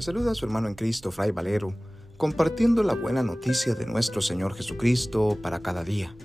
Saluda a su hermano en Cristo, Fray Valero, compartiendo la buena noticia de nuestro Señor Jesucristo para cada día.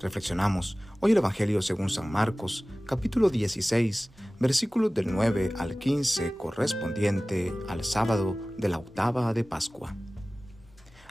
Reflexionamos hoy el Evangelio según San Marcos, capítulo 16, versículos del 9 al 15, correspondiente al sábado de la octava de Pascua.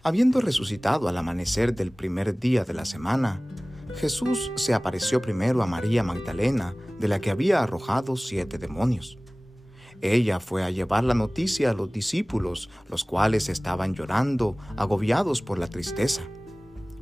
Habiendo resucitado al amanecer del primer día de la semana, Jesús se apareció primero a María Magdalena, de la que había arrojado siete demonios. Ella fue a llevar la noticia a los discípulos, los cuales estaban llorando, agobiados por la tristeza.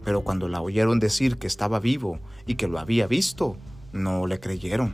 Pero cuando la oyeron decir que estaba vivo y que lo había visto, no le creyeron.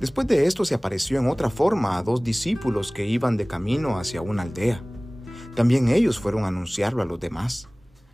Después de esto se apareció en otra forma a dos discípulos que iban de camino hacia una aldea. También ellos fueron a anunciarlo a los demás,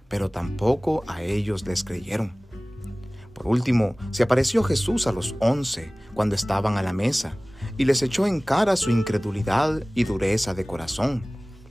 pero tampoco a ellos les creyeron. Por último, se apareció Jesús a los once cuando estaban a la mesa y les echó en cara su incredulidad y dureza de corazón,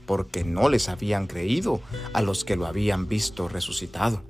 porque no les habían creído a los que lo habían visto resucitado.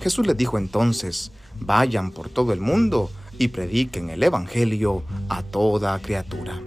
Jesús les dijo entonces, vayan por todo el mundo y prediquen el Evangelio a toda criatura.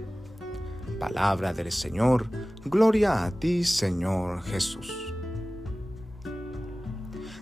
Palabra del Señor, gloria a ti Señor Jesús.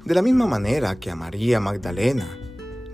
De la misma manera que a María Magdalena,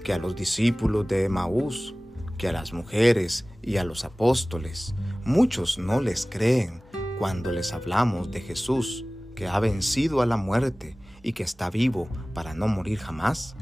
que a los discípulos de Emaús, que a las mujeres y a los apóstoles, muchos no les creen cuando les hablamos de Jesús, que ha vencido a la muerte y que está vivo para no morir jamás.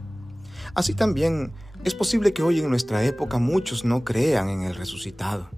Así también es posible que hoy en nuestra época muchos no crean en el resucitado.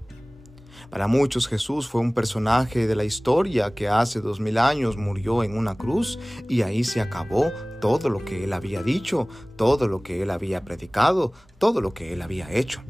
Para muchos Jesús fue un personaje de la historia que hace dos mil años murió en una cruz y ahí se acabó todo lo que él había dicho, todo lo que él había predicado, todo lo que él había hecho.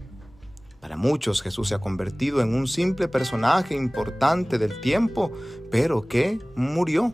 Para muchos Jesús se ha convertido en un simple personaje importante del tiempo, pero que murió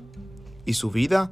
y su vida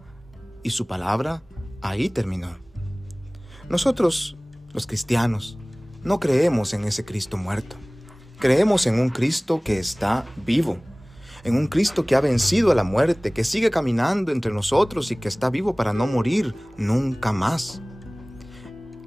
y su palabra ahí terminó. Nosotros, los cristianos, no creemos en ese Cristo muerto. Creemos en un Cristo que está vivo, en un Cristo que ha vencido a la muerte, que sigue caminando entre nosotros y que está vivo para no morir nunca más.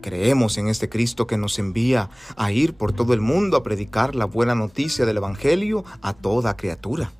Creemos en este Cristo que nos envía a ir por todo el mundo a predicar la buena noticia del Evangelio a toda criatura.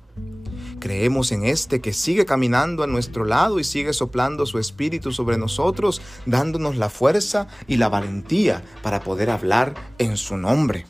Creemos en este que sigue caminando a nuestro lado y sigue soplando su espíritu sobre nosotros, dándonos la fuerza y la valentía para poder hablar en su nombre.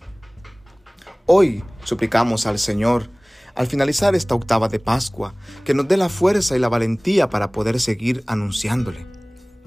Hoy suplicamos al Señor, al finalizar esta octava de Pascua, que nos dé la fuerza y la valentía para poder seguir anunciándole,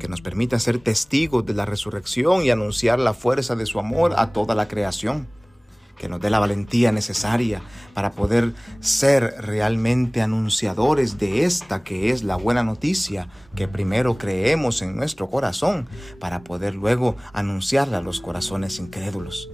que nos permita ser testigos de la resurrección y anunciar la fuerza de su amor a toda la creación, que nos dé la valentía necesaria para poder ser realmente anunciadores de esta que es la buena noticia que primero creemos en nuestro corazón para poder luego anunciarla a los corazones incrédulos.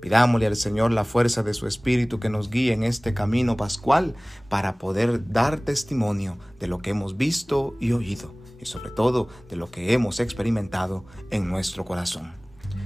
Pidámosle al Señor la fuerza de su Espíritu que nos guíe en este camino pascual para poder dar testimonio de lo que hemos visto y oído y sobre todo de lo que hemos experimentado en nuestro corazón.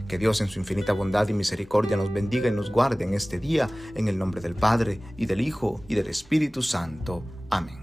Que Dios en su infinita bondad y misericordia nos bendiga y nos guarde en este día, en el nombre del Padre, y del Hijo, y del Espíritu Santo. Amén.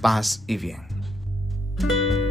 Paz y bien.